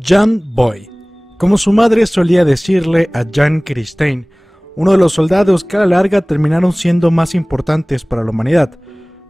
Jan Boy. Como su madre solía decirle a Jan Christine, uno de los soldados que a la larga terminaron siendo más importantes para la humanidad.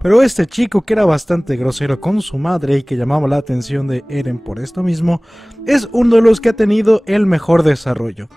Pero este chico, que era bastante grosero con su madre y que llamaba la atención de Eren por esto mismo, es uno de los que ha tenido el mejor desarrollo.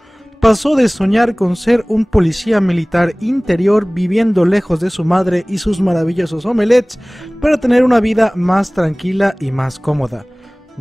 Pasó de soñar con ser un policía militar interior viviendo lejos de su madre y sus maravillosos omelets para tener una vida más tranquila y más cómoda.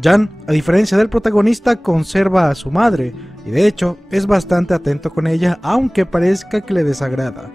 Jan, a diferencia del protagonista, conserva a su madre y de hecho es bastante atento con ella aunque parezca que le desagrada.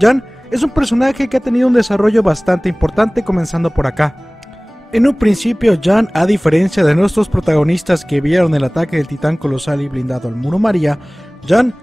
Jan es un personaje que ha tenido un desarrollo bastante importante comenzando por acá. En un principio, Jan, a diferencia de nuestros protagonistas que vieron el ataque del titán colosal y blindado al muro María, Jan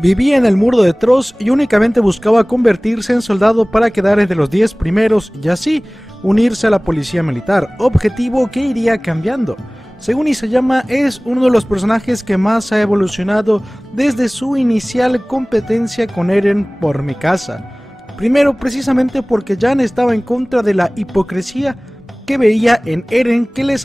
vivía en el muro de Tross y únicamente buscaba convertirse en soldado para quedar entre los 10 primeros y así unirse a la policía militar, objetivo que iría cambiando. Según Isayama, es uno de los personajes que más ha evolucionado desde su inicial competencia con Eren por mi casa. Primero, precisamente porque Jan estaba en contra de la hipocresía que veía en Eren que les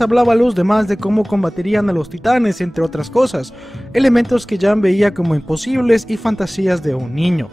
hablaba a los demás de cómo combaterían a los titanes, entre otras cosas, elementos que Jan veía como imposibles y fantasías de un niño.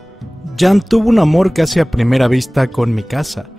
Jan tuvo un amor casi a primera vista con Mikasa,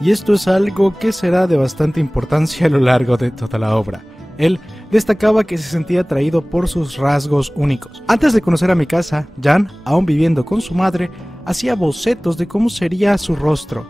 y esto es algo que será de bastante importancia a lo largo de toda la obra. Él destacaba que se sentía atraído por sus rasgos únicos. Antes de conocer a Mikasa, Jan, aún viviendo con su madre, hacía bocetos de cómo sería su rostro,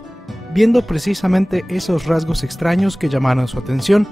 viendo precisamente esos rasgos extraños que llamaron su atención,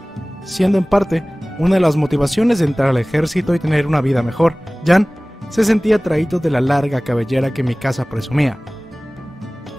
siendo en parte una de las motivaciones de entrar al ejército y tener una vida mejor. Jan se sentía atraído de la larga cabellera que mi casa presumía.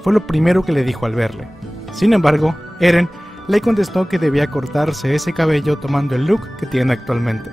Fue lo primero que le dijo al verle. Sin embargo, Eren le contestó que debía cortarse ese cabello tomando el look que tiene actualmente.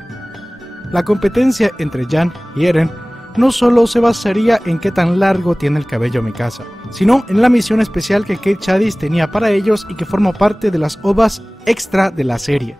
La competencia entre Jan y Eren no solo se basaría en qué tan largo tiene el cabello mi casa, sino en la misión especial que Kate Chadis tenía para ellos y que forma parte de las ovas extra de la serie.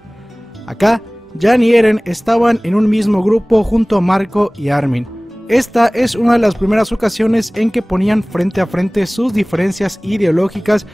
Acá, Jan y Eren estaban en un mismo grupo junto a Marco y Armin. Esta es una de las primeras ocasiones en que ponían frente a frente sus diferencias ideológicas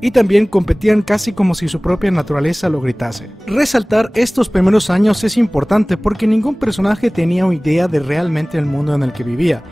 y también competían casi como si su propia naturaleza lo gritase. Resaltar estos primeros años es importante porque ningún personaje tenía una idea de realmente el mundo en el que vivía.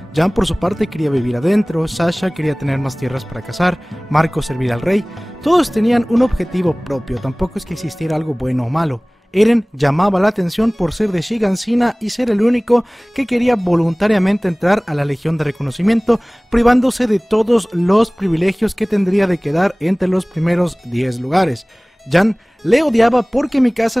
Jan por su parte quería vivir adentro, Sasha quería tener más tierras para cazar, Marco servir al rey, todos tenían un objetivo propio, tampoco es que existiera algo bueno o malo. Eren llamaba la atención por ser de Shigansina y ser el único que quería voluntariamente entrar a la Legión de Reconocimiento, privándose de todos los privilegios que tendría de quedar entre los primeros 10 lugares. Jan le odiaba porque mi casa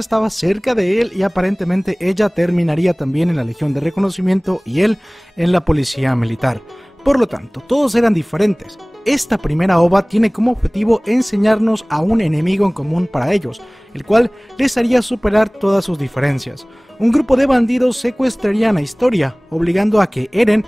estaba cerca de él y aparentemente ella terminaría también en la Legión de Reconocimiento y él en la Policía Militar. Por lo tanto, todos eran diferentes. Esta primera ova tiene como objetivo enseñarnos a un enemigo en común para ellos, el cual les haría superar todas sus diferencias. Un grupo de bandidos secuestrarían a Historia, obligando a que Eren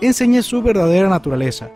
enseñe su verdadera naturaleza.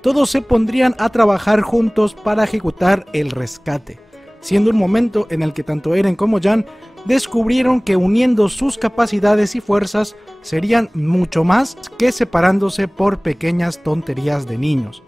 Todos se pondrían a trabajar juntos para ejecutar el rescate, siendo un momento en el que tanto Eren como Jan descubrieron que uniendo sus capacidades y fuerzas serían mucho más que separándose por pequeñas tonterías de niños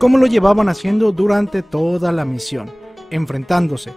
como lo llevaban haciendo durante toda la misión, enfrentándose,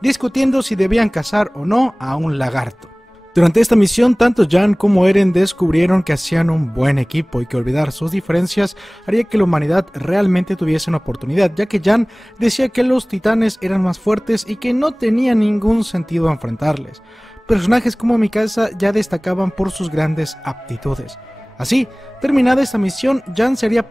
discutiendo si debían cazar o no a un lagarto. Durante esta misión, tanto Jan como Eren descubrieron que hacían un buen equipo y que olvidar sus diferencias haría que la humanidad realmente tuviese una oportunidad, ya que Jan decía que los titanes eran más fuertes y que no tenía ningún sentido enfrentarles. Personajes como Mikasa ya destacaban por sus grandes aptitudes. Así, terminada esta misión, Jan sería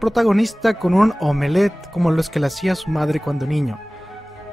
protagonista con un omelette como los que le hacía su madre cuando niño.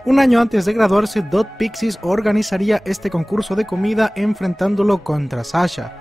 Un año antes de graduarse, Dot Pixies organizaría este concurso de comida enfrentándolo contra Sasha.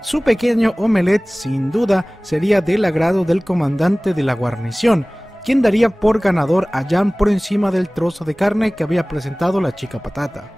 Su pequeño omelette, sin duda, sería del agrado del comandante de la guarnición, quien daría por ganador a Jan por encima del trozo de carne que había presentado la chica patata.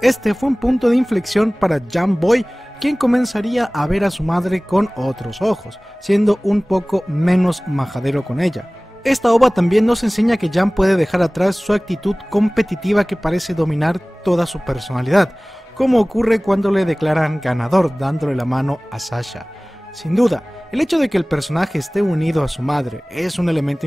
Este fue un punto de inflexión para Jan Boy, quien comenzaría a ver a su madre con otros ojos, siendo un poco menos majadero con ella. Esta ova también nos enseña que Jan puede dejar atrás su actitud competitiva que parece dominar toda su personalidad, como ocurre cuando le declaran ganador dándole la mano a Sasha. Sin duda, el hecho de que el personaje esté unido a su madre es un elemento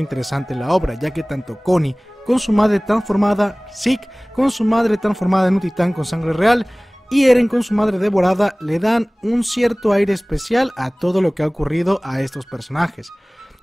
interesante en la obra, ya que tanto Connie, con su madre transformada, Zeke, con su madre transformada en un titán con sangre real, y Eren con su madre devorada le dan un cierto aire especial a todo lo que ha ocurrido a estos personajes.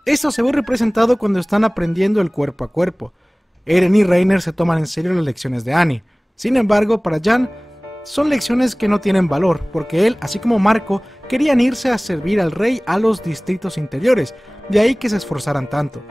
Esto se ve representado cuando están aprendiendo el cuerpo a cuerpo. Eren y Reiner se toman en serio las lecciones de Annie. Sin embargo, para Jan, son lecciones que no tienen valor, porque él, así como Marco, querían irse a servir al rey a los distritos interiores, de ahí que se esforzaran tanto.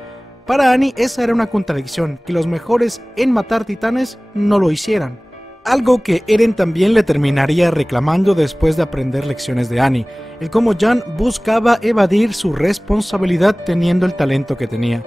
Para Annie esa era una contradicción, que los mejores en matar titanes no lo hicieran. Algo que Eren también le terminaría reclamando después de aprender lecciones de Annie, el cómo Jan buscaba evadir su responsabilidad teniendo el talento que tenía.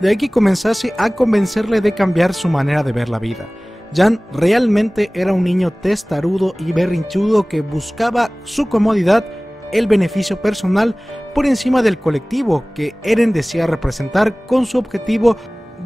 De ahí que comenzase a convencerle de cambiar su manera de ver la vida. Jan realmente era un niño testarudo y berrinchudo que buscaba su comodidad, el beneficio personal, por encima del colectivo que Eren decía representar con su objetivo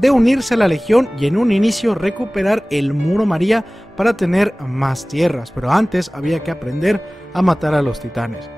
de unirse a la Legión y en un inicio recuperar el Muro María para tener más tierras, pero antes había que aprender a matar a los titanes.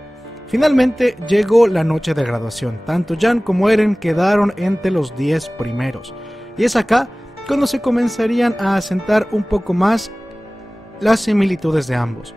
Finalmente llegó la noche de graduación, tanto Jan como Eren quedaron entre los 10 primeros, y es acá cuando se comenzarían a asentar un poco más las similitudes de ambos.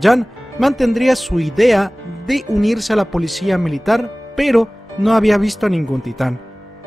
Jan mantendría su idea de unirse a la policía militar, pero no había visto a ningún titán.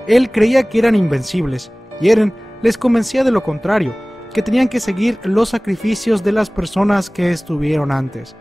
Él creía que eran invencibles, y Eren les convencía de lo contrario, que tenían que seguir los sacrificios de las personas que estuvieron antes.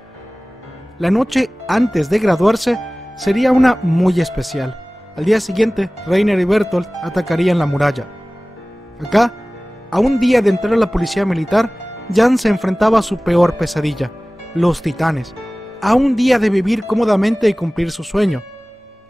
La noche antes de graduarse sería una muy especial. Al día siguiente, Reiner y Bertolt atacarían la muralla. Acá, a un día de entrar a la policía militar, Jan se enfrentaba a su peor pesadilla, los titanes. A un día de vivir cómodamente y cumplir su sueño.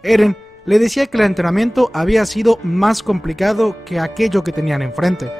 Eren le decía que el entrenamiento había sido más complicado que aquello que tenían enfrente,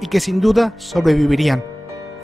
y que sin duda sobrevivirían.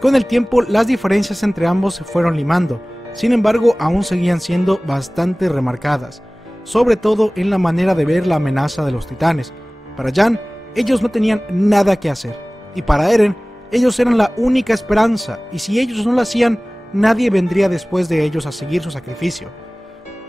Con el tiempo las diferencias entre ambos se fueron limando, sin embargo aún seguían siendo bastante remarcadas, sobre todo en la manera de ver la amenaza de los titanes. Para Jan, ellos no tenían nada que hacer, y para Eren, ellos eran la única esperanza, y si ellos no lo hacían, nadie vendría después de ellos a seguir su sacrificio.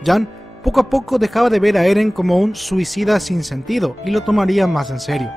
Jan poco a poco dejaba de ver a Eren como un suicida sin sentido y lo tomaría más en serio.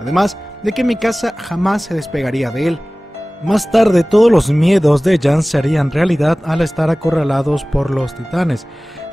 Además de que mi casa jamás se despegaría de él. Más tarde todos los miedos de Jan serían realidad al estar acorralados por los titanes.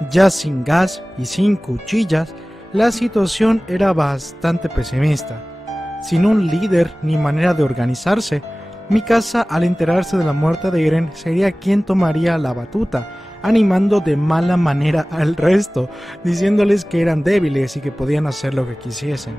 Ya sin gas y sin cuchillas, la situación era bastante pesimista. Sin un líder ni manera de organizarse, mi casa al enterarse de la muerte de Eren sería quien tomaría la batuta, animando de mala manera al resto, diciéndoles que eran débiles y que podían hacer lo que quisiesen.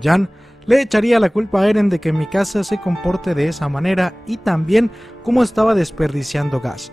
Jan le echaría la culpa a Eren de que mi casa se comporte de esa manera y también cómo estaba desperdiciando gas.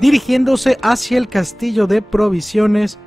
Dirigiéndose hacia el castillo de provisiones,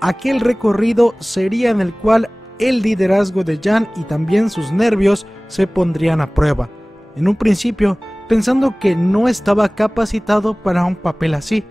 aquel recorrido sería en el cual el liderazgo de Jan y también sus nervios se pondrían a prueba. En un principio, pensando que no estaba capacitado para un papel así,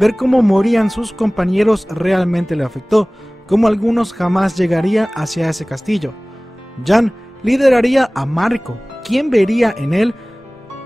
Ver cómo morían sus compañeros realmente le afectó, como algunos jamás llegarían hacia ese castillo. Jan lideraría a Marco, quien vería en él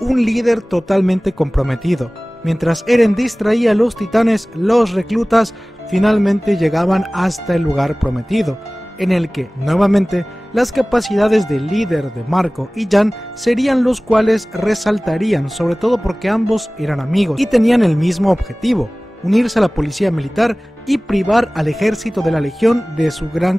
un líder totalmente comprometido. Mientras Eren distraía a los titanes, los reclutas finalmente llegaban hasta el lugar prometido, en el que, nuevamente, las capacidades de líder de Marco y Jan serían los cuales resaltarían, sobre todo porque ambos eran amigos y tenían el mismo objetivo, unirse a la policía militar y privar al ejército de la Legión de su gran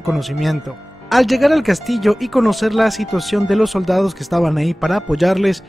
conocimiento. Al llegar al castillo y conocer la situación de los soldados que estaban ahí para apoyarles,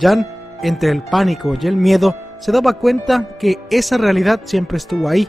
Jan, entre el pánico y el miedo, se daba cuenta que esa realidad siempre estuvo ahí.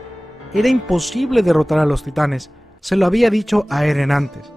Era imposible derrotar a los titanes, se lo había dicho a Eren antes.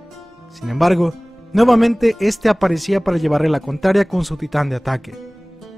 Sin embargo, nuevamente este aparecía para llevarle la contraria con su titán de ataque.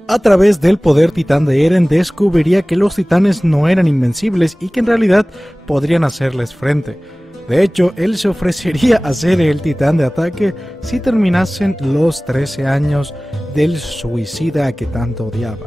A través del poder titán de Eren descubriría que los titanes no eran invencibles y que en realidad podrían hacerles frente. De hecho, él se ofrecería a ser el titán de ataque si terminasen los 13 años del suicida que tanto odiaba.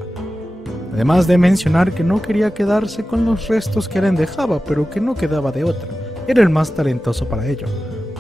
Además de mencionar que no quería quedarse con los restos que Eren dejaba, pero que no quedaba de otra. Era el más talentoso para ello.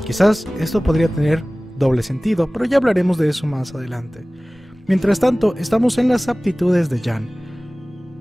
Quizás esto podría tener doble sentido, pero ya hablaremos de eso más adelante. Mientras tanto, estamos en las aptitudes de Jan.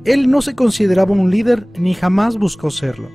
Él no se consideraba un líder ni jamás buscó serlo.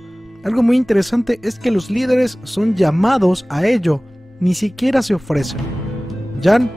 Algo muy interesante es que los líderes son llamados a ello, ni siquiera se ofrecen. Jan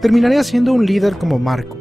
terminaría siendo un líder como Marco.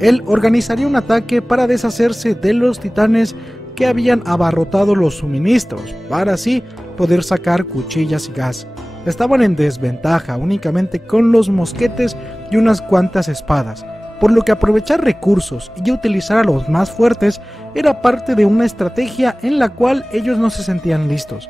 Él organizaría un ataque para deshacerse de los titanes que habían abarrotado los suministros, para así poder sacar cuchillas y gas. Estaban en desventaja únicamente con los mosquetes y unas cuantas espadas, por lo que aprovechar recursos y utilizar a los más fuertes era parte de una estrategia en la cual ellos no se sentían listos.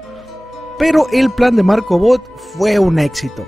Pero el plan de Marco Bot fue un éxito.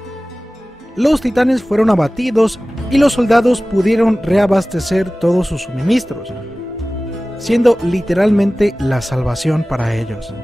Los titanes fueron abatidos y los soldados pudieron reabastecer todos sus suministros, siendo literalmente la salvación para ellos.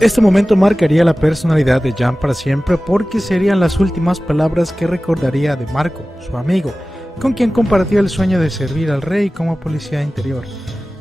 Este momento marcaría la personalidad de Jan para siempre porque serían las últimas palabras que recordaría de Marco, su amigo, con quien compartía el sueño de servir al rey como policía interior.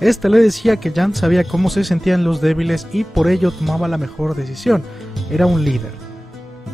Este le decía que Jan sabía cómo se sentían los débiles y por ello tomaba la mejor decisión. Era un líder.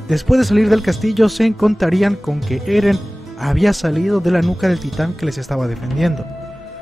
Después de salir del castillo se encontrarían con que Eren había salido de la nuca del titán que les estaba defendiendo.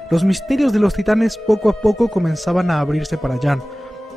Los misterios de los titanes poco a poco comenzaban a abrirse para Jan,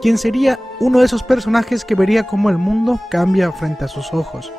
quien sería uno de esos personajes que vería cómo el mundo cambia frente a sus ojos.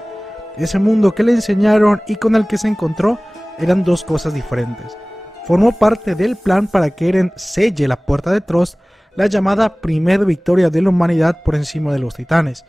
Ese mundo que le enseñaron y con el que se encontró eran dos cosas diferentes. Formó parte del plan para que Eren selle la puerta de Trost, la llamada primera victoria de la humanidad por encima de los titanes.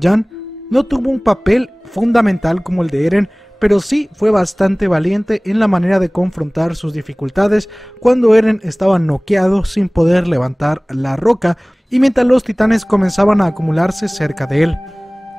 Jan no tuvo un papel fundamental como el de Eren, pero sí fue bastante valiente en la manera de confrontar sus dificultades cuando Eren estaba noqueado sin poder levantar la roca y mientras los titanes comenzaban a acumularse cerca de él.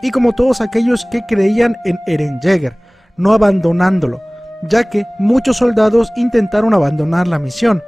Y como todos aquellos que creían en Eren Jaeger, no abandonándolo, ya que muchos soldados intentaron abandonar la misión.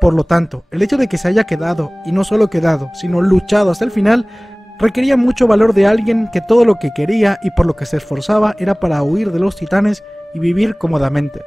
Por lo tanto, el hecho de que se haya quedado, y no solo quedado, sino luchado hasta el final, requería mucho valor de alguien que todo lo que quería y por lo que se esforzaba era para huir de los titanes y vivir cómodamente.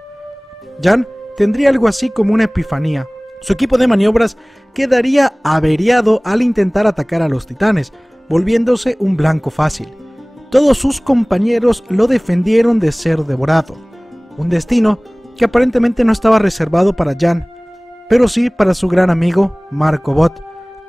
Jan tendría algo así como una epifanía, su equipo de maniobras quedaría averiado al intentar atacar a los titanes, volviéndose un blanco fácil. Todos sus compañeros lo defendieron de ser devorado, un destino que aparentemente no estaba reservado para Jan, pero sí para su gran amigo Marco Bot.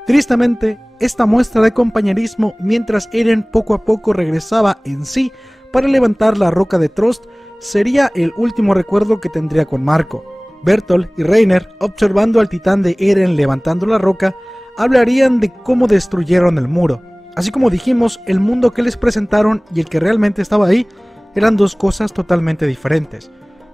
Tristemente, esta muestra de compañerismo mientras Eren poco a poco regresaba en sí para levantar la roca de Trost sería el último recuerdo que tendría con Marco. Bertolt y Reiner, observando al titán de Eren levantando la roca, hablarían de cómo destruyeron el muro. Así como dijimos, el mundo que les presentaron y el que realmente estaba ahí eran dos cosas totalmente diferentes.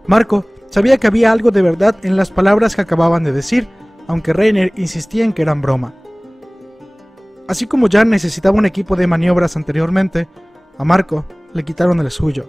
Marco sabía que había algo de verdad en las palabras que acababan de decir, aunque Reiner insistía en que eran broma. Así como ya necesitaba un equipo de maniobras anteriormente, a Marco le quitaron el suyo.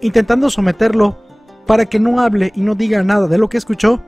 Intentando someterlo para que no hable y no diga nada de lo que escuchó,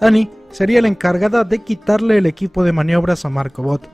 Annie sería la encargada de quitarle el equipo de maniobras a Marco Bot,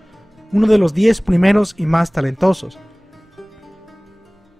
uno de los 10 primeros y más talentosos.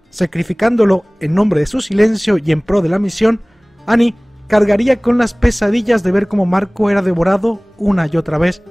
Sacrificándolo en nombre de su silencio y en pro de la misión, Annie cargaría con las pesadillas de ver cómo Marco era devorado una y otra vez.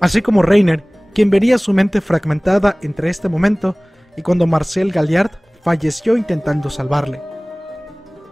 Así como Reiner, quien vería su mente fragmentada entre este momento y cuando Marcel Galliard falleció intentando salvarle.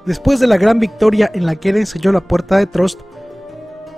Después de la gran victoria en la que Eren selló la puerta de Trost,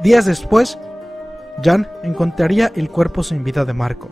días después, Jan encontraría el cuerpo sin vida de Marco,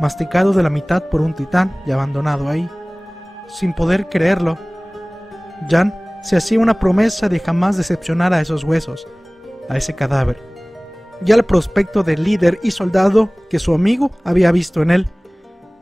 masticado de la mitad por un titán y abandonado ahí. Sin poder creerlo, Jan se hacía una promesa de jamás decepcionar a esos huesos, a ese cadáver, y al prospecto de líder y soldado que su amigo había visto en él,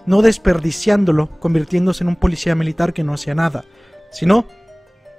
no desperdiciándolo convirtiéndose en un policía militar que no hacía nada, sino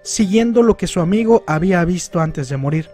siguiendo lo que su amigo había visto antes de morir.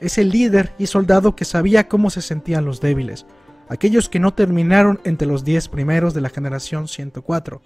Ese líder y soldado que sabía cómo se sentían los débiles, aquellos que no terminaron entre los 10 primeros de la generación 104.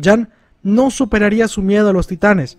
Jan no superaría su miedo a los titanes.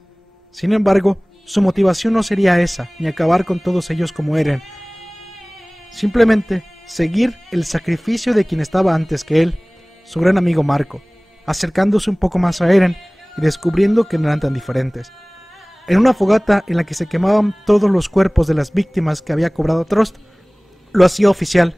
Sin embargo, su motivación no sería esa, ni acabar con todos ellos como Eren. Simplemente seguir el sacrificio de quien estaba antes que él, su gran amigo Marco, acercándose un poco más a Eren y descubriendo que no eran tan diferentes. En una fogata en la que se quemaban todos los cuerpos de las víctimas que había cobrado Trost, lo hacía oficial.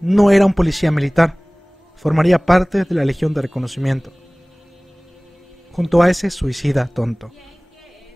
No era un policía militar. Formaría parte de la Legión de Reconocimiento. Junto a ese suicida tonto.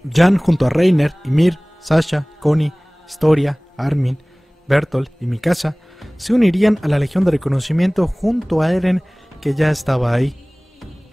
Jan junto a Reiner, Ymir, Sasha, Connie, Historia, Armin, Bertolt y Mikasa se unirían a la Legión de Reconocimiento junto a Eren que ya estaba ahí.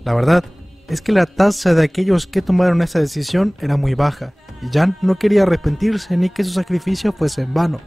La verdad, es que la tasa de aquellos que tomaron esa decisión era muy baja. y Jan no quería arrepentirse ni que su sacrificio fuese en vano.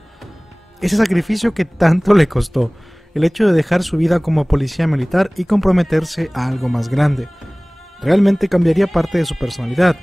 Ese sacrificio que tanto le costó, el hecho de dejar su vida como policía militar y comprometerse a algo más grande. Realmente cambiaría parte de su personalidad.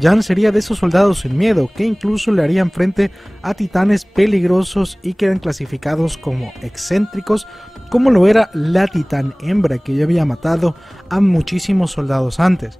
Jan sería de esos soldados sin miedo que incluso le harían frente a titanes peligrosos y que eran clasificados como excéntricos, como lo era la titán hembra que ya había matado a muchísimos soldados antes.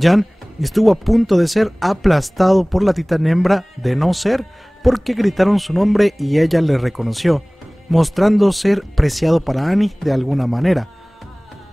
Jan estuvo a punto de ser aplastado por la titán hembra de no ser porque gritaron su nombre y ella le reconoció mostrando ser preciado para Annie de alguna manera.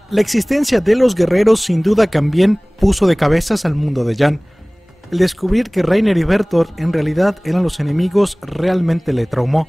La existencia de los guerreros sin duda también puso de cabezas al mundo de Jan. El descubrir que Reiner y Bertolt en realidad eran los enemigos realmente le traumó.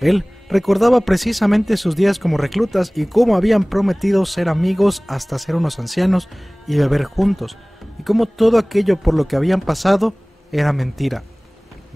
Él recordaba precisamente sus días como reclutas y cómo habían prometido ser amigos hasta ser unos ancianos y beber juntos, y cómo todo aquello por lo que habían pasado era mentira.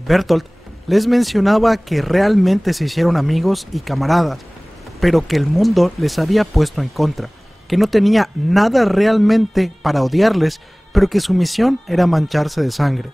Bertolt les mencionaba que realmente se hicieron amigos y camaradas, pero que el mundo les había puesto en contra, que no tenía nada realmente para odiarles, pero que su misión era mancharse de sangre.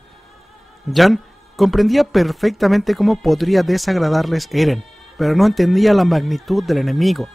Jan comprendía perfectamente cómo podría desagradarles Eren, pero no entendía la magnitud del enemigo.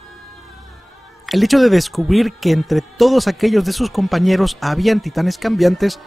El hecho de descubrir que entre todos aquellos de sus compañeros habían titanes cambiantes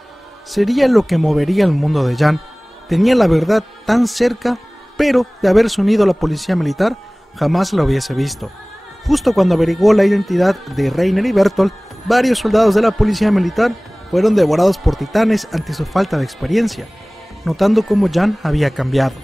sería lo que movería el mundo de Jan tenía la verdad tan cerca, pero de haberse unido a la policía militar, jamás la hubiese visto. Justo cuando averiguó la identidad de Reiner y Bertolt, varios soldados de la policía militar fueron devorados por titanes ante su falta de experiencia, notando cómo Jan había cambiado.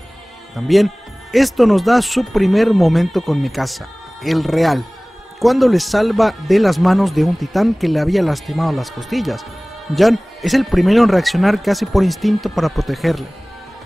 También, esto nos da su primer momento con Mikasa, el real, cuando le salva de las manos de un titán que le había lastimado las costillas. Jan es el primero en reaccionar casi por instinto para protegerle,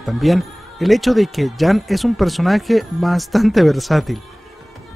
también el hecho de que Jan es un personaje bastante versátil.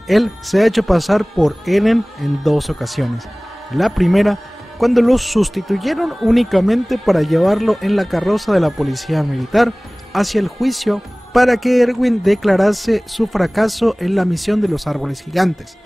Él se ha hecho pasar por Eren en dos ocasiones. La primera, cuando lo sustituyeron únicamente para llevarlo en la carroza de la policía militar hacia el juicio para que Erwin declarase su fracaso en la misión de los árboles gigantes.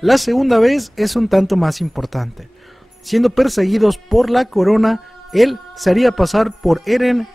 La segunda vez es un tanto más importante. Siendo perseguidos por la corona, él se haría pasar por Eren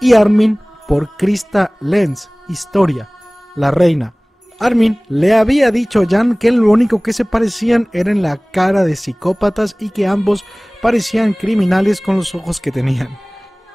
y Armin por Krista Lenz, Historia, la reina. Armin le había dicho a Jan que lo único que se parecían era en la cara de psicópatas y que ambos parecían criminales con los ojos que tenían.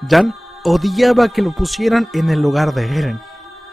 Jan odiaba que lo pusieran en el lugar de Eren,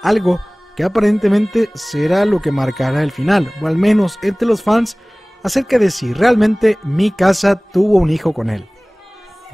algo que aparentemente será lo que marcará el final, o al menos entre los fans, acerca de si realmente mi casa tuvo un hijo con él.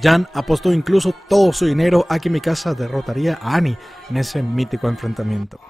Jan apostó incluso todo su dinero a que Mikasa derrotaría a Annie en ese mítico enfrentamiento.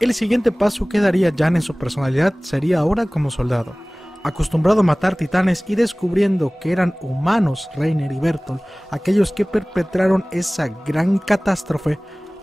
El siguiente paso que daría Jan en su personalidad sería ahora como soldado. Acostumbrado a matar titanes y descubriendo que eran humanos Reiner y Bertolt, aquellos que perpetraron esa gran catástrofe,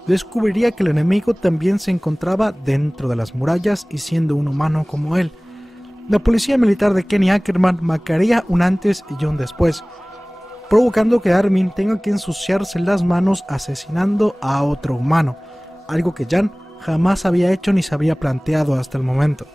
descubriría que el enemigo también se encontraba dentro de las murallas y siendo un humano como él. La policía militar de Kenny Ackerman marcaría un antes y un después, provocando que Armin tenga que ensuciarse las manos asesinando a otro humano, algo que Jan jamás había hecho ni se había planteado hasta el momento.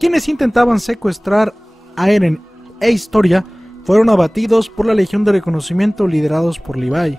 Quienes intentaban secuestrar a Eren e Historia fueron abatidos por la Legión de Reconocimiento liderados por Levi,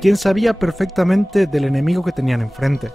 quien sabía perfectamente del enemigo que tenían enfrente.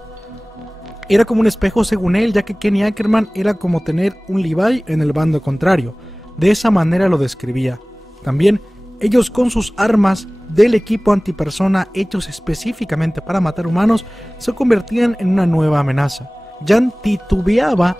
Era como un espejo según él, ya que Kenny Ackerman era como tener un Levi en el bando contrario. De esa manera lo describía. También ellos con sus armas del equipo antipersona hechos específicamente para matar humanos se convertían en una nueva amenaza. Jan titubeaba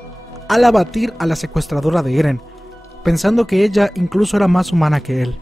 al abatir a la secuestradora de Eren, pensando que ella incluso era más humana que él.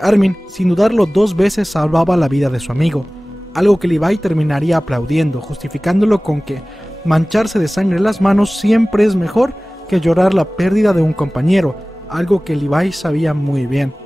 Armin, sin dudarlo dos veces, salvaba la vida de su amigo, algo que Levi terminaría aplaudiendo, justificándolo con que mancharse de sangre las manos siempre es mejor que llorar la pérdida de un compañero, algo que Levi sabía muy bien.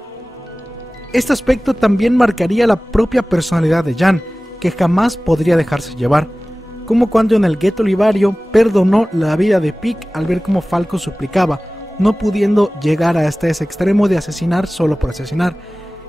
Este aspecto también marcaría la propia personalidad de Jan, que jamás podría dejarse llevar, como cuando en el gueto libario perdonó la vida de Pic al ver cómo Falco suplicaba, no pudiendo llegar a este extremo de asesinar solo por asesinar,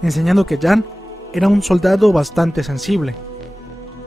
enseñando que Jan era un soldado bastante sensible.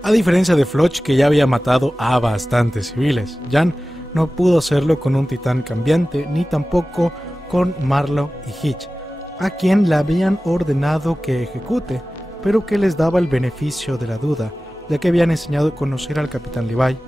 A diferencia de Floch, que ya había matado a bastantes civiles, Jan no pudo hacerlo con un titán cambiante, ni tampoco con Marlow y Hitch a quien le habían ordenado que ejecute, pero que les daba el beneficio de la duda, ya que habían enseñado a conocer al capitán Levi.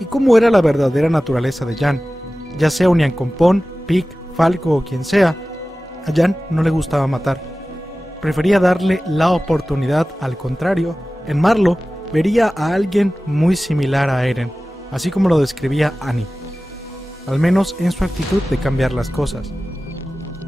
Y cómo era la verdadera naturaleza de Jan, ya sea un Yancopón, Pic, Falco o quien sea, a Jan no le gustaba matar. Prefería darle la oportunidad, al contrario, en Marlo vería a alguien muy similar a Eren, así como lo describía Annie, al menos en su actitud de cambiar las cosas.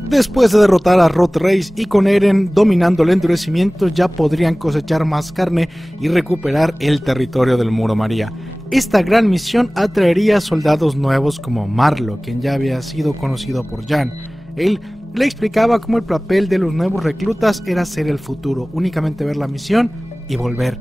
Después de derrotar a Rod Race y con Eren dominando el endurecimiento, ya podrían cosechar más carne y recuperar el territorio del Muro María. Esta gran misión atraería soldados nuevos como Marlo, quien ya había sido conocido por Jan. Él le explicaba cómo el papel de los nuevos reclutas era ser el futuro, únicamente ver la misión y volver.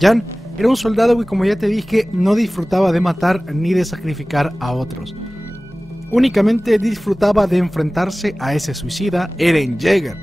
Jan era un soldado que, como ya te dije, no disfrutaba de matar ni de sacrificar a otros únicamente disfrutaba de enfrentarse a ese suicida, Eren Jaeger,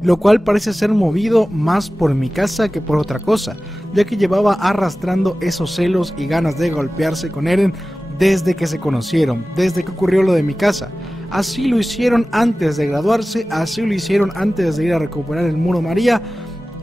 lo cual parece ser movido más por mi casa que por otra cosa, ya que llevaba arrastrando esos celos y ganas de golpearse con Eren desde que se conocieron, desde que ocurrió lo de mi casa. Así lo hicieron antes de graduarse, así lo hicieron antes de ir a recuperar el muro María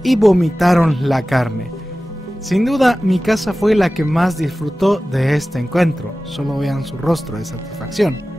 y vomitaron la carne. Sin duda, mi casa fue la que más disfrutó de este encuentro, solo vean su rostro de satisfacción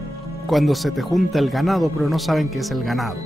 cuando se te junta el ganado, pero no saben qué es el ganado.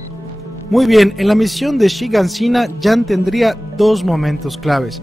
Muy bien, en la misión de Shigansina, Jan tendría dos momentos claves.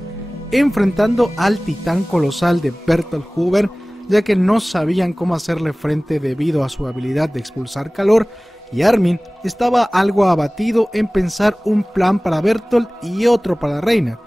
Enfrentando al titán colosal de Bertolt Huber, ya que no sabían cómo hacerle frente debido a su habilidad de expulsar calor, y Armin estaba algo abatido en pensar un plan para Bertolt y otro para Reina.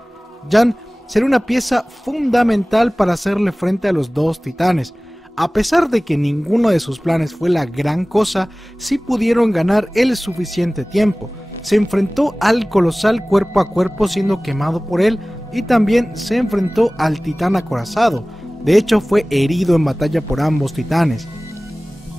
Jan sería una pieza fundamental para hacerle frente a los dos titanes, a pesar de que ninguno de sus planes fue la gran cosa, sí pudieron ganar el suficiente tiempo. Se enfrentó al colosal cuerpo a cuerpo siendo quemado por él y también se enfrentó al titán acorazado. De hecho fue herido en batalla por ambos titanes.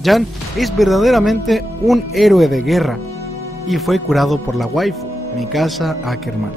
Jan es verdaderamente un héroe de guerra y fue curado por la waifu, Mikasa Ackerman.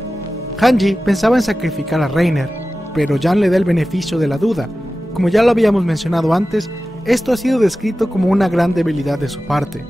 Hanji pensaba en sacrificar a Reiner, pero Jan le da el beneficio de la duda como ya lo habíamos mencionado antes, esto ha sido descrito como una gran debilidad de su parte.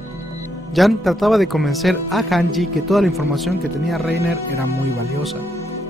Jan trataba de convencer a Hanji que toda la información que tenía Reiner era muy valiosa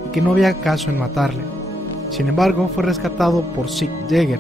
y que no había caso en matarle. Sin embargo, fue rescatado por Sieg Jäger.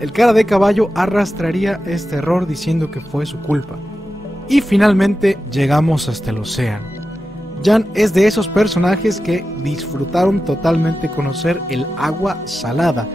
El cara de caballo arrastraría este error diciendo que fue su culpa. Y finalmente llegamos hasta el océano. Jan es de esos personajes que disfrutaron totalmente conocer el agua salada,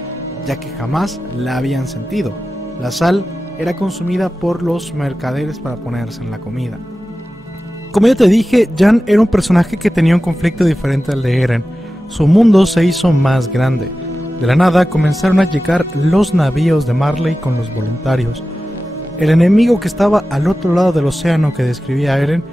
ya que jamás la habían sentido. La sal era consumida por los mercaderes para ponerse en la comida. Como ya te dije, Jan era un personaje que tenía un conflicto diferente al de Eren. Su mundo se hizo más grande. De la nada comenzaron a llegar los navíos de Marley con los voluntarios. El enemigo que estaba al otro lado del océano que describía Eren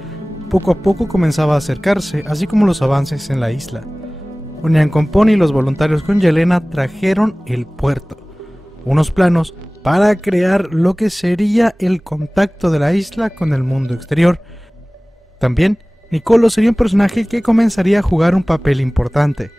poco a poco comenzaba a acercarse, así como los avances en la isla. Pony y los voluntarios con Yelena trajeron el puerto, unos planos para crear lo que sería el contacto de la isla con el mundo exterior. También, Nicolo sería un personaje que comenzaría a jugar un papel importante.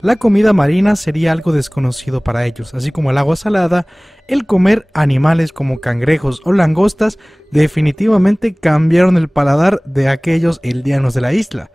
La comida marina sería algo desconocido para ellos, así como el agua salada, el comer animales como cangrejos o langostas definitivamente cambiaron el paladar de aquellos eldianos de la isla,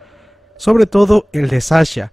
sobre todo el de Sasha,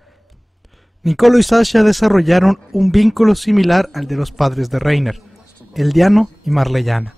Nicolo y Sasha desarrollaron un vínculo similar al de los padres de Reiner, Eldiano y Marleyana.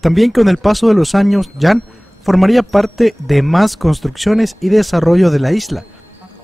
También con el paso de los años, Jan formaría parte de más construcciones y desarrollo de la isla,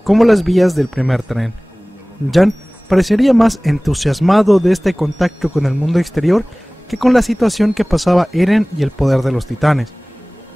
como las vías del primer tren. Jan parecería más entusiasmado de este contacto con el mundo exterior que con la situación que pasaba Eren y el poder de los titanes.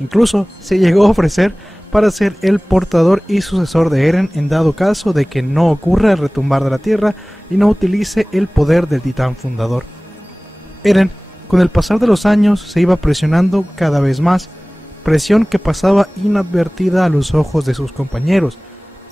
Incluso se llegó a ofrecer para ser el portador y sucesor de Eren en dado caso de que no ocurra el retumbar de la Tierra y no utilice el poder del titán fundador. Eren, con el pasar de los años, se iba presionando cada vez más, presión que pasaba inadvertida a los ojos de sus compañeros,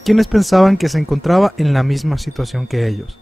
quienes pensaban que se encontraba en la misma situación que ellos.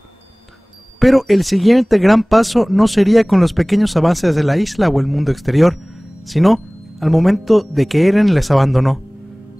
Pero el siguiente gran paso no sería con los pequeños avances de la isla o el mundo exterior, sino al momento de que Eren les abandonó.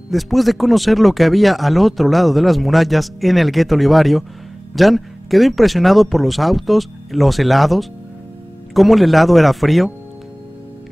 Después de conocer lo que había al otro lado de las murallas en el gueto olivario, Jan quedó impresionado por los autos, los helados, cómo el helado era frío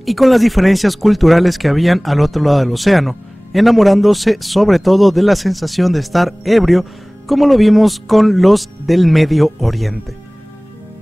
y con las diferencias culturales que habían al otro lado del océano, enamorándose sobre todo de la sensación de estar ebrio como lo vimos con los del Medio Oriente.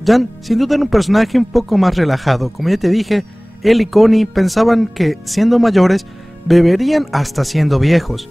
Jan sin duda era un personaje un poco más relajado, como ya te dije, él y Connie pensaban que siendo mayores beberían hasta siendo viejos.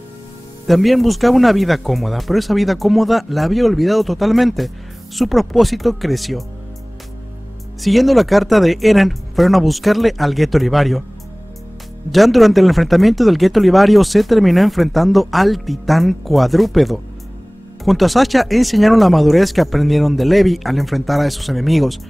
También buscaba una vida cómoda, pero esa vida cómoda la había olvidado totalmente. Su propósito creció. Siguiendo la carta de Eren, fueron a buscarle al gueto olivario. Jan durante el enfrentamiento del gueto olivario se terminó enfrentando al titán cuadrúpedo. Junto a Sasha enseñaron la madurez que aprendieron de Levi al enfrentar a esos enemigos.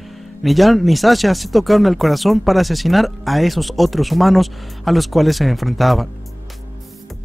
Ni Jan ni Sasha se tocaron el corazón para asesinar a esos otros humanos a los cuales se enfrentaban.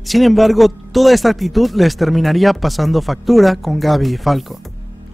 Sin embargo, toda esta actitud les terminaría pasando factura con Gaby y Falco.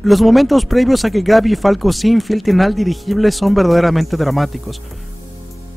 Los momentos previos a que Gaby y Falco se infiltren al dirigible son verdaderamente dramáticos.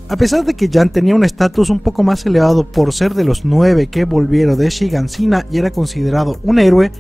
A pesar de que Jan tenía un estatus un poco más elevado por ser de los nueve que volvieron de Shigansina y era considerado un héroe,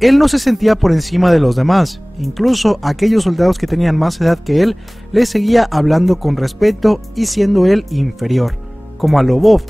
él no se sentía por encima de los demás, incluso aquellos soldados que tenían más edad que él le seguía hablando con respeto y siendo él inferior, como a Lobov,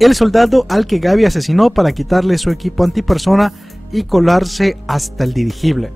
el soldado al que Gaby asesinó para quitarle su equipo antipersona y colarse hasta el dirigible.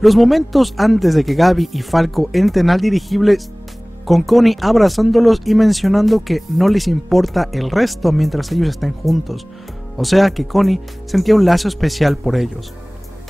Los momentos antes de que Gaby y Falco entren al dirigible con Connie abrazándolos y mencionando que no les importa el resto mientras ellos estén juntos, o sea que Connie sentía un lazo especial por ellos.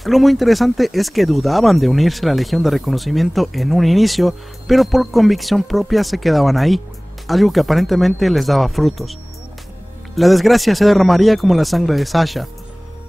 Lo muy interesante es que dudaban de unirse a la Legión de Reconocimiento en un inicio, pero por convicción propia se quedaban ahí, algo que aparentemente les daba frutos. La desgracia se derramaría como la sangre de Sasha,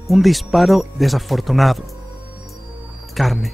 un disparo desafortunado. Carne.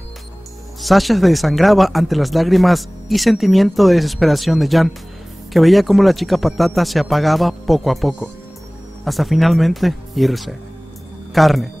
Sasha se desangraba ante las lágrimas y sentimiento de desesperación de Jan, que veía como la chica patata se apagaba poco a poco hasta finalmente irse. Carne,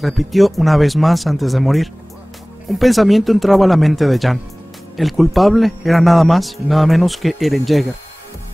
repitió una vez más antes de morir. Un pensamiento entraba a la mente de Jan. El culpable era nada más y nada menos que Eren Jaeger.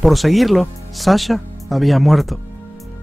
Por seguirlo, Sasha había muerto.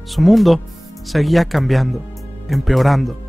Su mundo seguía cambiando, empeorando.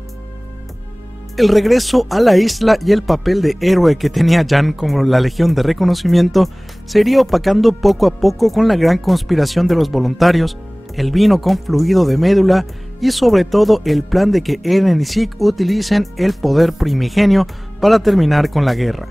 El regreso a la isla y el papel de héroe que tenía Jan como la Legión de Reconocimiento se iría opacando poco a poco con la gran conspiración de los voluntarios el vino con fluido de médula y sobre todo el plan de que Eren y Zeke utilicen el poder primigenio para terminar con la guerra.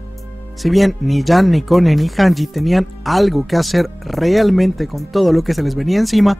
Si bien ni Jan, ni Kone, ni Hanji tenían algo que hacer realmente con todo lo que se les venía encima,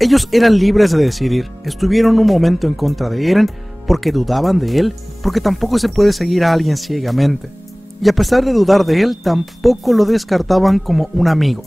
ellos eran libres de decidir. Estuvieron un momento en contra de Eren porque dudaban de él, porque tampoco se puede seguir a alguien ciegamente. Y a pesar de dudar de él, tampoco lo descartaban como un amigo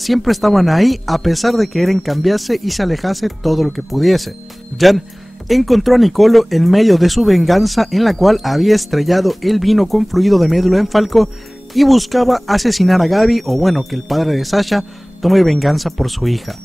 siempre estaban ahí a pesar de que Eren cambiase y se alejase todo lo que pudiese. Jan encontró a Nicolo en medio de su venganza en la cual había estrellado el vino con fluido de médula en Falco y buscaba asesinar a Gaby o bueno que el padre de Sasha tome venganza por su hija.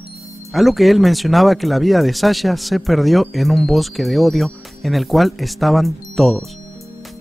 A lo que él mencionaba que la vida de Sasha se perdió en un bosque de odio en el cual estaban todos.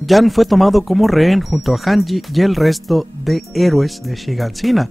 Jan fue tomado como rehén junto a Hanji y el resto de héroes de Shigansina,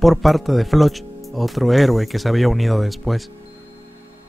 por parte de Floch, otro héroe que se había unido después.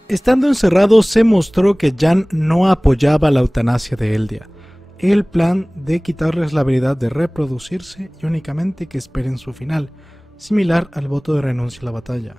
Estando encerrado se mostró que Jan no apoyaba la eutanasia de Eldia, el plan de quitarles la habilidad de reproducirse y únicamente que esperen su final, similar al voto de renuncia a la batalla.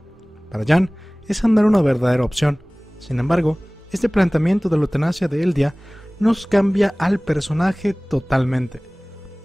Para Jan es andar una verdadera opción. Sin embargo, este planteamiento de la eutanasia de Eldia nos cambia al personaje totalmente.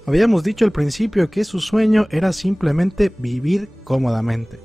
Habíamos dicho al principio que su sueño era simplemente vivir cómodamente,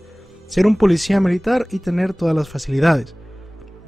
ser un policía militar y tener todas las facilidades.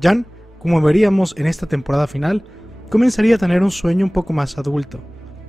Jan, como veríamos en esta temporada final, comenzaría a tener un sueño un poco más adulto,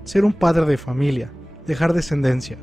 ser un padre de familia, dejar descendencia.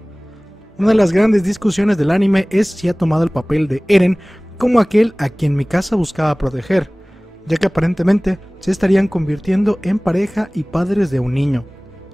Una de las grandes discusiones del anime es si ha tomado el papel de Eren como aquel a quien mi casa buscaba proteger, ya que aparentemente se estarían convirtiendo en pareja y padres de un niño.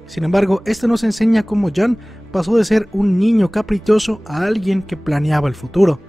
Sin embargo, esto nos enseña cómo Jan pasó de ser un niño caprichoso a alguien que planeaba el futuro,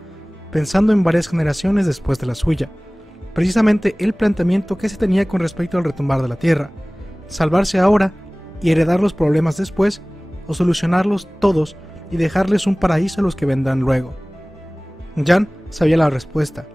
pensando en varias generaciones después de la suya. Precisamente el planteamiento que se tenía con respecto al retumbar de la Tierra, salvarse ahora y heredar los problemas después, o solucionarlos todos y dejarles un paraíso a los que vendrán luego. Jan sabía la respuesta.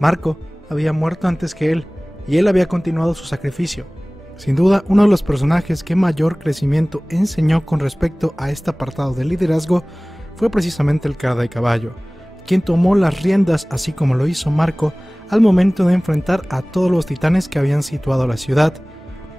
Marco había muerto antes que él, y él había continuado su sacrificio, sin duda, uno de los personajes que mayor crecimiento enseñó con respecto a este apartado de liderazgo fue precisamente el cara de caballo, quien tomó las riendas así como lo hizo Marco al momento de enfrentar a todos los titanes que habían situado la ciudad,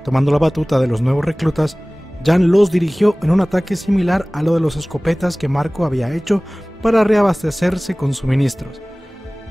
Tomando la batuta de los nuevos reclutas, Jan los dirigió en un ataque similar a lo de los escopetas que Marco había hecho para reabastecerse con suministros.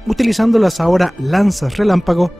Utilizando las ahora lanzas relámpago,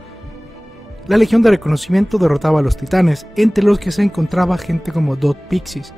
la Legión de Reconocimiento derrotaba a los titanes, entre los que se encontraba gente como Dot Pixies,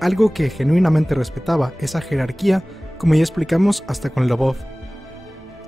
algo que genuinamente respetaba, esa jerarquía, como ya explicamos hasta con Lobov.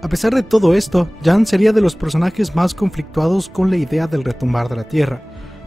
A pesar de todo esto, Jan sería de los personajes más conflictuados con la idea del retumbar de la Tierra,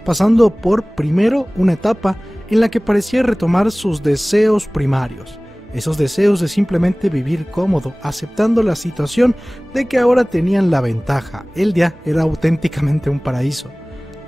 pasando por primero una etapa en la que parecía retomar sus deseos primarios, esos deseos de simplemente vivir cómodo, aceptando la situación de que ahora tenían la ventaja, Eldia era auténticamente un paraíso.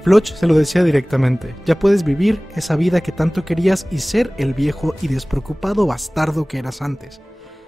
Floch se lo decía directamente, ya puedes vivir esa vida que tanto querías y ser el viejo y despreocupado bastardo que eras antes.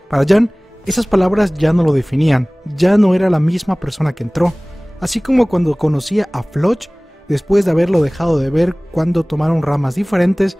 Para Jan, esas palabras ya no lo definían, ya no era la misma persona que entró, así como cuando conocía a Floch después de haberlo dejado de ver cuando tomaron ramas diferentes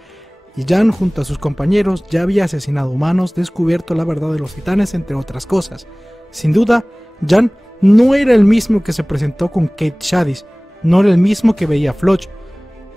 y Jan junto a sus compañeros ya había asesinado humanos, descubierto la verdad de los titanes, entre otras cosas. Sin duda, Jan no era el mismo que se presentó con Kate Shadis, no era el mismo que veía Floch.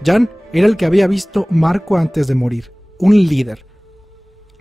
Jan era el que había visto Marco antes de morir, un líder.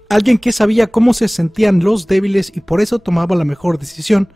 Alguien que sabía cómo se sentían los débiles y por eso tomaba la mejor decisión,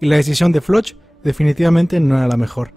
y la decisión de Floch definitivamente no era la mejor.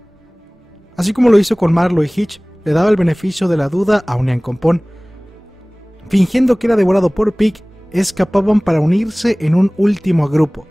Así como lo hizo con Marlo y Hitch, le daba el beneficio de la duda a Unian Compón. Fingiendo que era devorado por Pig, escapaban para unirse en un último grupo.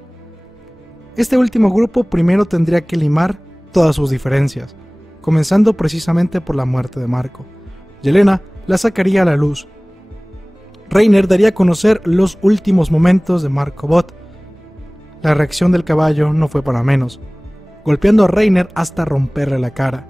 Este último grupo primero tendría que limar todas sus diferencias, comenzando precisamente por la muerte de Marco. Yelena la sacaría a la luz. Reiner daría a conocer los últimos momentos de Marco Bot. La reacción del caballo no fue para menos, golpeando a Reiner hasta romperle la cara.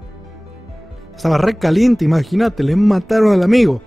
Estaba re caliente, imagínate, le mataron al amigo.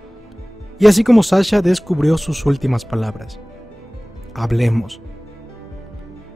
Y así como Sasha descubrió sus últimas palabras. Hablemos.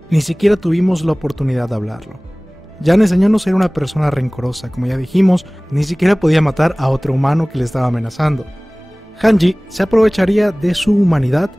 Ni siquiera tuvimos la oportunidad de hablarlo. Jan enseñó no ser una persona rencorosa, como ya dijimos, ni siquiera podía matar a otro humano que le estaba amenazando. Hanji se aprovecharía de su humanidad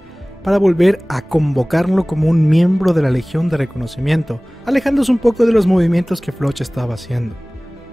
para volver a convocarlo como un miembro de la Legión de Reconocimiento, alejándose un poco de los movimientos que Floch estaba haciendo.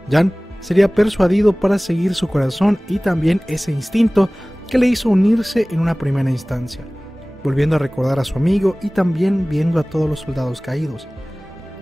Jan sería persuadido para seguir su corazón y también ese instinto que le hizo unirse en una primera instancia, volviendo a recordar a su amigo y también viendo a todos los soldados caídos.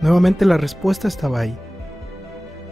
Nuevamente la respuesta estaba ahí.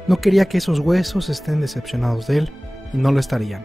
No quería que esos huesos estén decepcionados de él, y no lo estarían.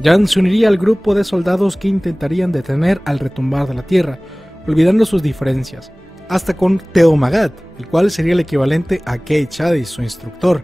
Jan se uniría al grupo de soldados que intentarían detener al retumbar de la tierra, olvidando sus diferencias, hasta con Teo Magat, el cual sería el equivalente a Kate Chadis, su instructor,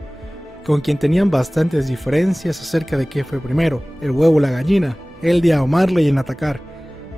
con quien tenían bastantes diferencias acerca de qué fue primero, el huevo o la gallina, el de Marley en atacar.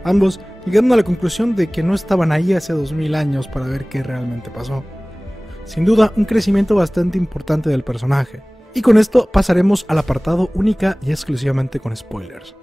Ambos llegando a la conclusión de que no estaban ahí hace 2000 años para ver qué realmente pasó. Sin duda, un crecimiento bastante importante del personaje. Y con esto pasaremos al apartado única y exclusivamente con spoilers.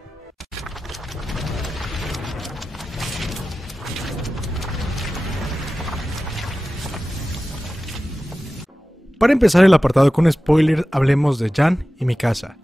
Para empezar el apartado con spoilers, hablemos de Jan y Mikasa,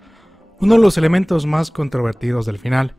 uno de los elementos más controvertidos del final.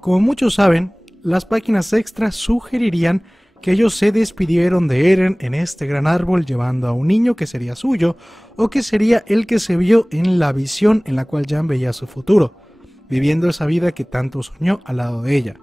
Como muchos saben, las páginas extras sugerirían que ellos se despidieron de Eren en este gran árbol llevando a un niño que sería suyo o que sería el que se vio en la visión en la cual Jan veía su futuro, viviendo esa vida que tanto soñó al lado de ella.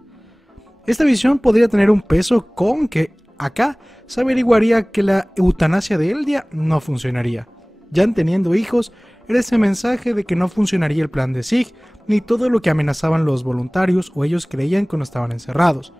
Esta visión podría tener un peso con que Acá se averiguaría que la eutanasia de Eldia no funcionaría. Ya teniendo hijos, era ese mensaje de que no funcionaría el plan de Sig, ni todo lo que amenazaban los voluntarios o ellos creían cuando estaban encerrados.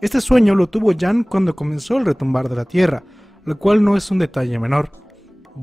Este sueño lo tuvo Jan cuando comenzó el retumbar de la Tierra, lo cual no es un detalle menor.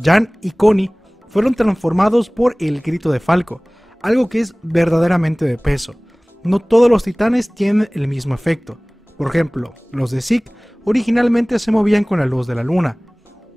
Jan y Connie fueron transformados por el grito de Falco, algo que es verdaderamente de peso. No todos los titanes tienen el mismo efecto. Por ejemplo, los de Sig originalmente se movían con la luz de la luna,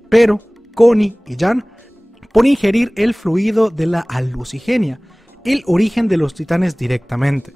pero Connie y Jan por ingerir el fluido de la alucigenia, el origen de los titanes directamente.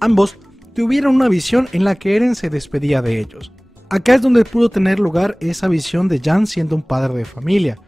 Ambos tuvieron una visión en la que Eren se despedía de ellos. Acá es donde pudo tener lugar esa visión de Jan siendo un padre de familia,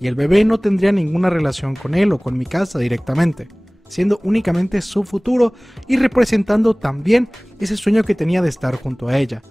y el bebé no tendría ninguna relación con él o con mi casa directamente, siendo únicamente su futuro y representando también ese sueño que tenía de estar junto a ella,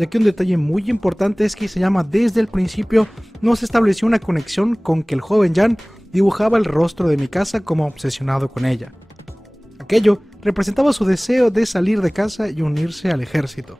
ya que un detalle muy importante es que se llama desde el principio no se estableció una conexión con que el joven Jan dibujaba el rostro de mi casa como obsesionado con ella. Aquello representaba su deseo de salir de casa y unirse al ejército.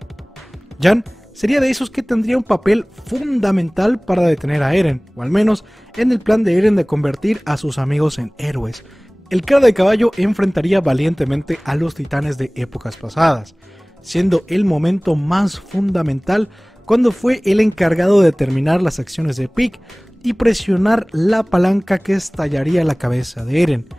Jan sería de esos que tendría un papel fundamental para detener a Eren, o al menos en el plan de Eren de convertir a sus amigos en héroes. El cara de caballo enfrentaría valientemente a los titanes de épocas pasadas, siendo el momento más fundamental cuando fue el encargado de determinar las acciones de Pick y presionar la palanca que estallaría la cabeza de Eren,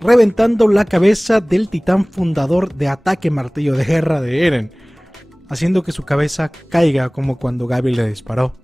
reventando la cabeza del titán fundador de Ataque Martillo de Guerra de Eren, haciendo que su cabeza caiga como cuando Gaby le disparó.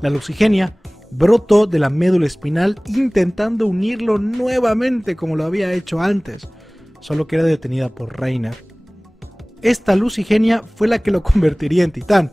La lucigenia brotó de la médula espinal intentando unirlo nuevamente como lo había hecho antes, solo que era detenida por Reiner. Esta lucigenia fue la que lo convertiría en titán,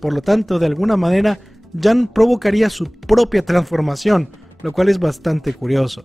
por lo tanto de alguna manera Jan provocaría su propia transformación, lo cual es bastante curioso.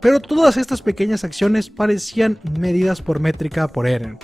Pero todas estas pequeñas acciones parecían medidas por métrica por Eren.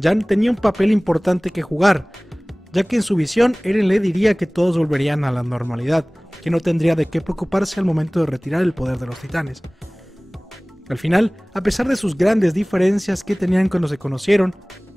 Jan tenía un papel importante que jugar, ya que en su visión Eren le diría que todos volverían a la normalidad, que no tendría de qué preocuparse al momento de retirar el poder de los titanes. Al final, a pesar de sus grandes diferencias que tenían cuando se conocieron,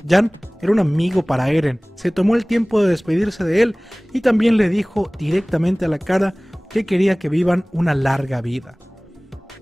Jan era un amigo para Eren, se tomó el tiempo de despedirse de él y también le dijo directamente a la cara que quería que vivan una larga vida,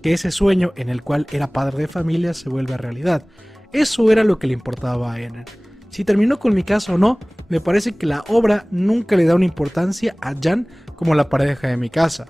que ese sueño en el cual era padre de familia se vuelva realidad, eso era lo que le importaba a Eren. Si terminó con mi caso o no, me parece que la obra nunca le da una importancia a Jan como la pareja de mi casa.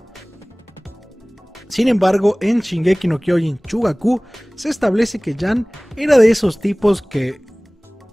Sin embargo, en Shingeki no Kyojin Chugaku se establece que Jan era de esos tipos que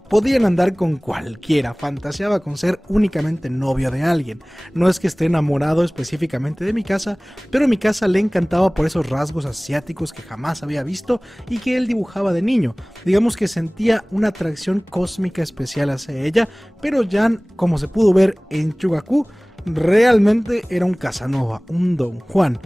podían andar con cualquiera, fantaseaba con ser únicamente novio de alguien. No es que esté enamorado específicamente de mi casa, pero mi casa le encantaba por esos rasgos asiáticos que jamás había visto y que él dibujaba de niño. Digamos que sentía una atracción cósmica especial hacia ella, pero Jan, como se pudo ver en Chugaku, realmente era un Casanova, un Don Juan.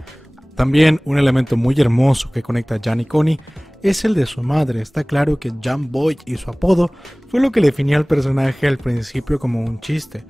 También un elemento muy hermoso que conecta a Jan y Connie es el de su madre. Está claro que Jan Boy y su apodo fue lo que definía al personaje al principio como un chiste.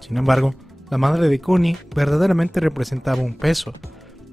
Sin embargo, la madre de Connie verdaderamente representaba un peso.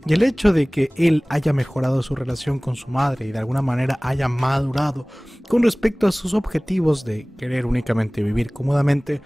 Y el hecho de que él haya mejorado su relación con su madre y de alguna manera haya madurado con respecto a sus objetivos de querer únicamente vivir cómodamente,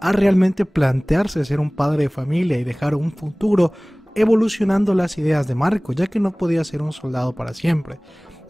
a realmente plantearse ser un padre de familia y dejar un futuro evolucionando las ideas de Marco, ya que no podía ser un soldado para siempre.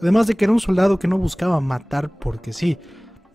Además de que era un soldado que no buscaba matar porque sí,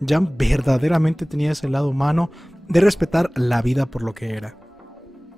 Jan verdaderamente tenía ese lado humano de respetar la vida por lo que era.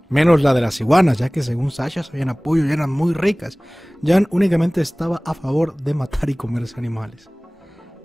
Menos la de las iguanas, ya que según Sasha sabían apoyo y eran muy ricas. Jan únicamente estaba a favor de matar y comerse animales.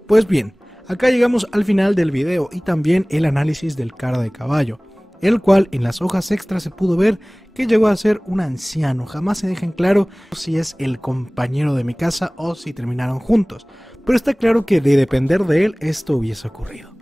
Pues bien, acá llegamos al final del video y también el análisis del cara de caballo el cual en las hojas extras se pudo ver que llegó a ser un anciano. Jamás se deja en claro si es el compañero de mi casa o si terminaron juntos, pero está claro que de depender de él esto hubiese ocurrido.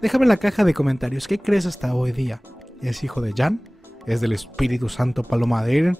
Déjame en la caja de comentarios qué crees hasta hoy día. ¿Es hijo de Jan? ¿Es del Espíritu Santo Paloma de Eren?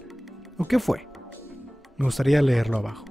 ¿O qué fue? Me gustaría leerlo abajo.